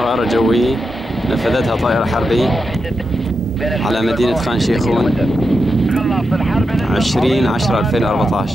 غارة جوية نفذتها طائرة حربية على مدينة خان شيخون 20 10 2014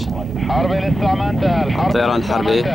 طيران حربي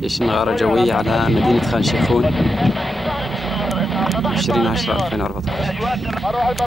جيش غارة جوية على مدينة خان شيخون 20 10 2014